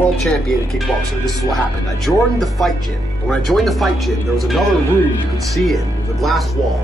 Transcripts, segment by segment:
world champion kickboxer, this is what happened. I joined the fight gym. And when I joined the fight gym, there was another room you could see in. There was a glass wall.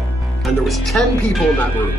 And there was 10 people in that room.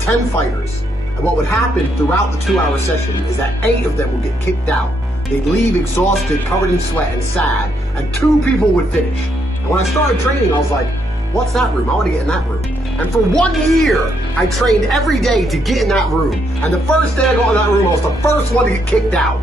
10 fighters. And what would happen throughout the two hour session is that eight of them would get kicked out. They'd leave exhausted, covered in sweat and sad, and two people would finish. And when I started training, I was like, what's that room? I want to get in that room. And for one year, I trained every day to get in that room. And the first day I got in that room, I was the first one to get kicked out.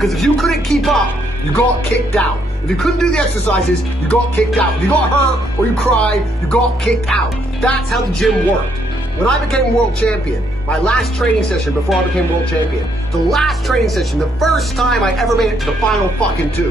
Because if you couldn't keep up, you got kicked out. If you couldn't do the exercises, you got kicked out. If you got hurt or you cried, you got kicked out. That's how the gym worked. When I became world champion, my last training session before I became world champion, the last training session, the first time I ever made it to the final fucking two.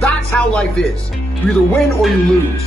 That's how life is. You either win or you lose.